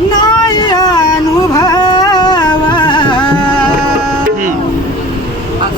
नाही अनुभव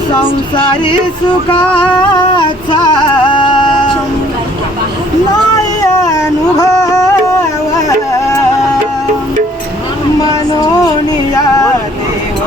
संसारी सुखाचा नाही अनुभव म्हणून या देव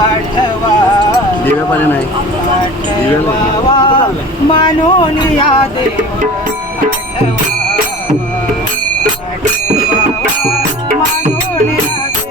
आठवा दिव्या पाणी नाही देव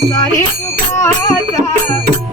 संसारी सुखाचा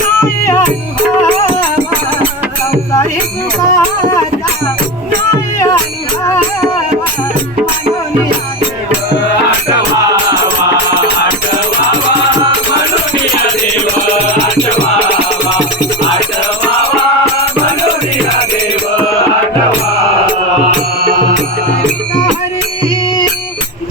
नाही अनुभवा संसारी सुखाचा नाही अनुभवा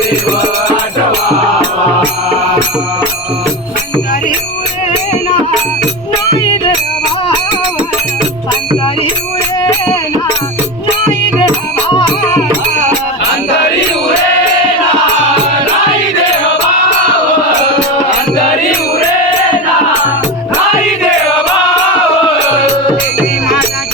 देवा आठवा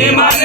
Imagine.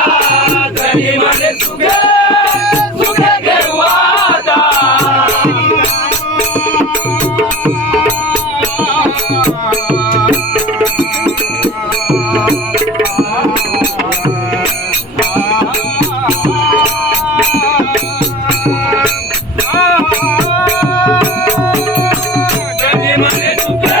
Jai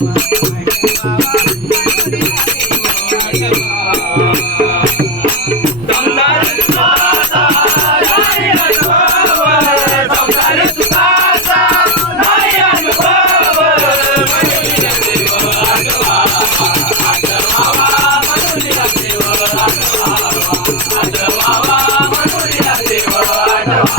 Bye.